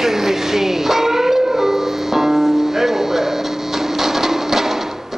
answering machine. Cable bed.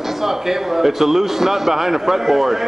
I saw a cable. It's a loose nut behind the fretboard.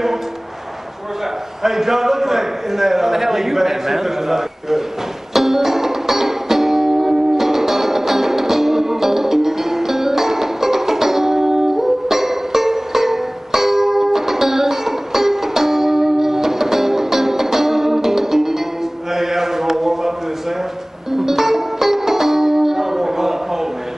Hey, John, look in that, in that. uh, Where the hell are you bag, been, see if man? Good.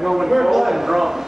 Playing. and drunk.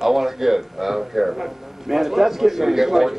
I want it good. I don't care. Man, if that's getting You get more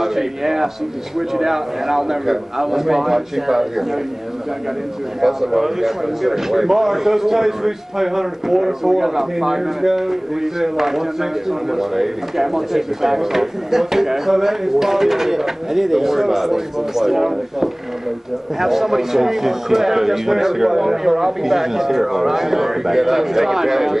too much tape. in you can switch it out, and I'll never, I Let's won't make my cheap out here. you got got into it. That's what we got to consider. Mark, those tapes we used to pay hundred a quarter So we got for about ten five years minutes. ago, we said like one sixty. One eighty. Okay, I'm gonna take the backs off. Okay. So that is probably. I knew they Don't worry about it. It's a play. Have somebody scream for crack just whenever you want me, or I'll be back in there, all right? Get up, take it down.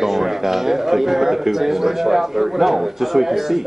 Going down, so you can put the coop in Switch there. like 30. No, just so you can see.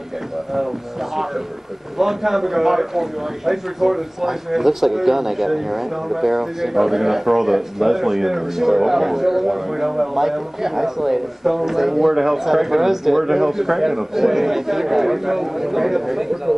Long time ago, they used to record the slice. It looks like a gun I got in here, right? The barrel. Are they're gonna throw the Leslie in the Mike, isolated. Where the hell's Craig? Where the hell's Craig gonna play?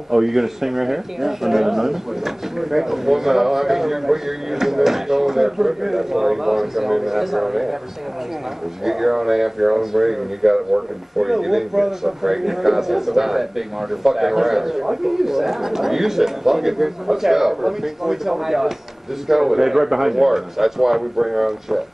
Oh, you're gonna sing right here? Under the nose? Well, no, I mean, what you're using this, going there quicker, that's why you wanna come in and have your own amp. Get your own amp, your own rig, and you got it working before you get in here, so Craig, it costs us time. You're fucking around. I use it, plug it, let's Okay, let go. me, let me tell the guys. Just go with Hey, it. right behind It you. works, that's why we bring our own shit.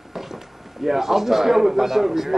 Yeah, This I'll is just time. go with this over here.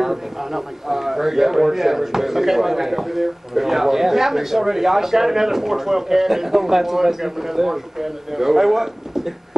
Uh, Craig, that works every bit. Okay, right back over there. Yeah, cabinet's already I've got another four twelve cabinet. That's One, got another Marshall cabinet down. Hey, what,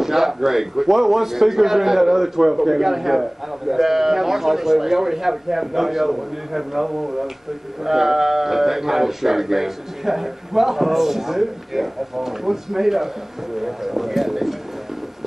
Shot Greg. what, what speakers are in that other twelve But we gotta cabinet? have, The cabinet's Marshall isolated. we already have a cabinet. No, the other one, you have another one with other speakers? Uh, Let that guy shot again. Well, Oh, dude? what's made of?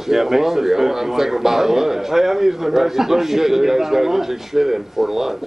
Shit, I'm Mason, hungry, I'm I'm thinking about lunch. Hey, I'm using the Gotta Mason get your shit, you guys gotta get your shit in before lunch.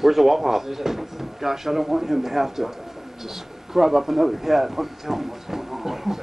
Where's the Waffle House? Gosh, I don't want him to have to just scrub up another head. Let me tell him what's going on.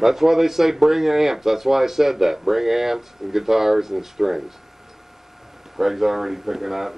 That's why they say bring amps, that's why I said that, bring amps and guitars and strings. Craig's already picking out,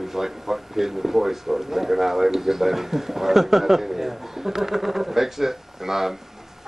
he's like a fucking kid in the toy store, picking out every good that he already got in here. Mix it, and I'm,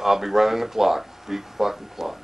I'll be running the clock, beat the fucking clock.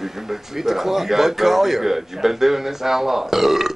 You can mix it Beat the down. clock, You guys Bud better be Collier. good. You've been doing this how long?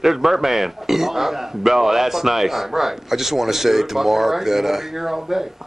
There's Bertman. Huh? Oh, that's Fucking nice. time, Right. I just want to say to fucking Mark right, that and we'll uh,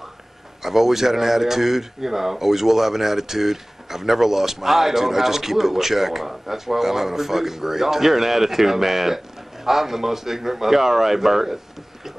be here all day. I've always had an You know, attitude, You know. always will have an attitude. I've never lost my I attitude. I just keep it in check. That's why I I'm want having a fucking great time. You're an attitude man. I'm the most ignorant motherfucker. You're all right, Bert.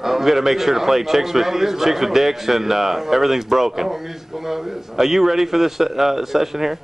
I don't We gotta make sure to play chicks with know what it is. chicks with dicks and uh, everything's broken. don't know what musical note is. Are you ready for this uh, session here?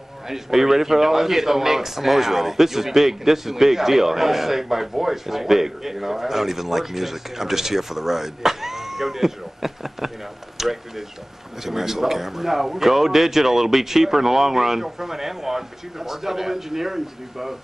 Are you ready for all this? just don't want I'm always ready. This is big. This is big deal. I want to man. save my voice for It's big. later, You know, I don't even like music. I'm just here for the ride. Go digital, you know, direct to digital. That's a nice little camera. No, we're. Go digital. It'll be cheaper in the long run. From an analog, but you can That's work double that. engineering to do both.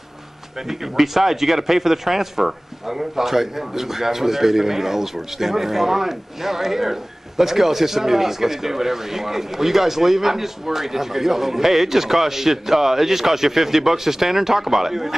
But he can work. Besides, you got to pay for the transfer. I'm going to talk Try, to him. that's This what guy was there for me. dollars for, standing around. fine. No, right here. Let's go, let's hit some He's music, let's gonna do go. whatever you want. Well, you guys leaving? I'm just worried that you're You gonna don't. Hey, it just costs you. Uh, it just costs you fifty bucks to stand there and talk about it. You you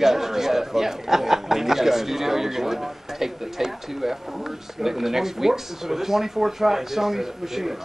got, yeah. A studio you're gonna take the tape to afterwards, in the next weeks. It's twenty-four track Sony machine.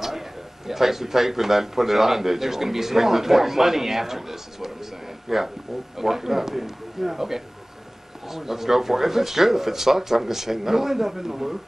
Yeah. Take the tape and then put it on digital. There's gonna be some Make the more tape. money after this, is what I'm saying. Yeah, we'll work it out. Okay. Let's go for it. If it's good, if it sucks, I'm going to say no. You'll no. end up in the loop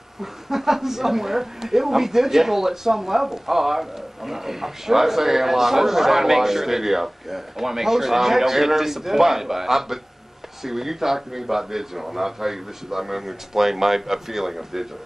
somewhere. It will be digital at some level. Oh, I, I'm not, I'm sure. I say analog, I we're just wanna make analog sure that- studio. I wanna make sure Post that you don't get inter- disappointed by it. uh, but, see, when you talk to me about digital, and I'll tell you, this is, I'm gonna explain my, a feeling of digital.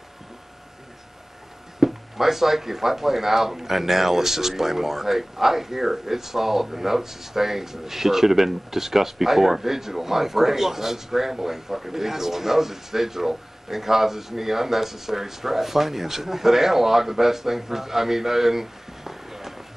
My psyche, if I play an album. Analysis or by Mark. tape, I hear it, it's solid, the note sustains and it's Shit should have been discussed I hear before. digital, my of course. brain is unscrambling fucking It digital, to. and knows it's digital, and causes me unnecessary stress. Finance it. But analog, the best thing for, I mean, and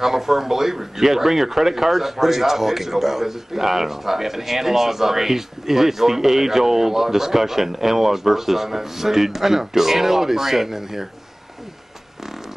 I'm a firm believer. You guys bring your credit cards? What is he talking about? I don't know. We have an analog rate. He's, it's the age-old discussion, analog versus digital. I know, digital. senility setting in here.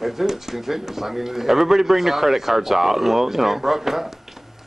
It's, it's continuous, I mean. it- Everybody bring their it's credit cards out, and we'll, it's you know. broken up.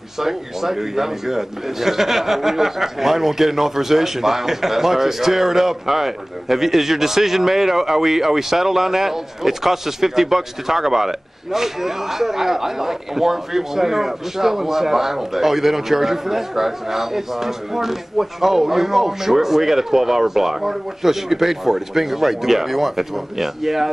You psych, you psych, you Any good. It's just got wheels and tanks. Mine won't get an authorization. Vinyl's the best Might just tear it up. All right, have you, is your decision made? Are are we, are we settled on that? It's cost us fifty bucks to talk about it. No, they're I, setting up. I like it. Warren Field, we Setting own up. the We're shop, still in we'll have setup. vinyl day. Oh, they don't charge you for that? Scratching albums It's, on it's it, part of what you. Oh, you, oh, sure. We're, we got a twelve-hour block. Part of what So you're you doing. get paid for it. It's being, right, do whatever you want. that's, yeah. Yeah,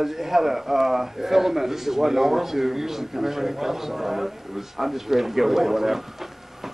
it had a, uh, filament This that is wasn't over normal, to some kind of everything shape. comes on it. It was, I'm just ready to go with whatever.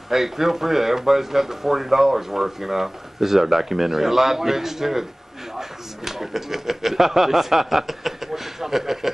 Hey, feel free, everybody's got their forty dollars worth, you know. This is our documentary. You're allowed bitch too.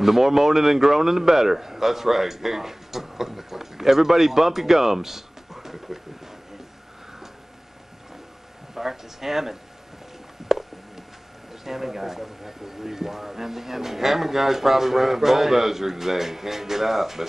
The more moaning and groaning, the better. That's right. Hey, Everybody bump your gums. Bart is Hammond. There's Hammond guy. I'm the Hammond guy. Hammond guy's probably running a bulldozer today, can't get out, but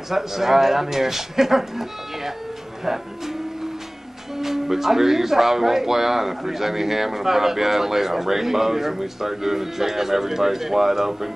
Is that the same? Alright, I'm here. Yeah. What happened? But I Spirit, you use that, probably won't play on. If there's any Hammond, it'll probably be out late on Rainbows, and we start doing a jam, everybody's wide open.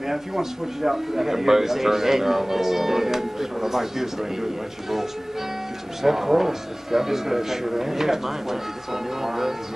Yeah, if you want to switch it out for that. Everybody's that's- turning their own little. What I might do is let you let you roll some. Here's mine. This one, new one, Rose.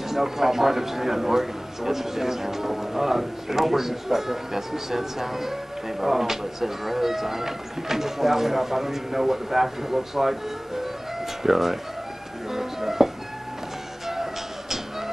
There's no problem. I understand. Organized. Got some sense sounds. Uh, Don't bring this back. Got some sense sounds. Maybe wrong, but it says Rhodes on it. You can look that one up. I don't even know what the back of it looks like. You're all right.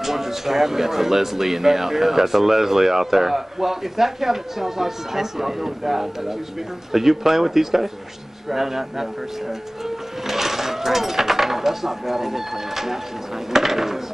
One's just cabinet. Got the Leslie in the outhouse. Got the Leslie out there. Uh, Well, if that cabinet sounds nice and chunky, I'll go with that. That two speaker. Are you playing with these guys? No, not, not first time. That's not They've bad. been playing Snap since 1980s.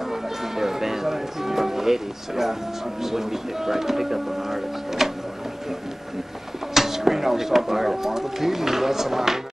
They're a band from the 80s. Yeah. It wouldn't be pick, right to pick up an artist. Screen I was talking about, Mark. That's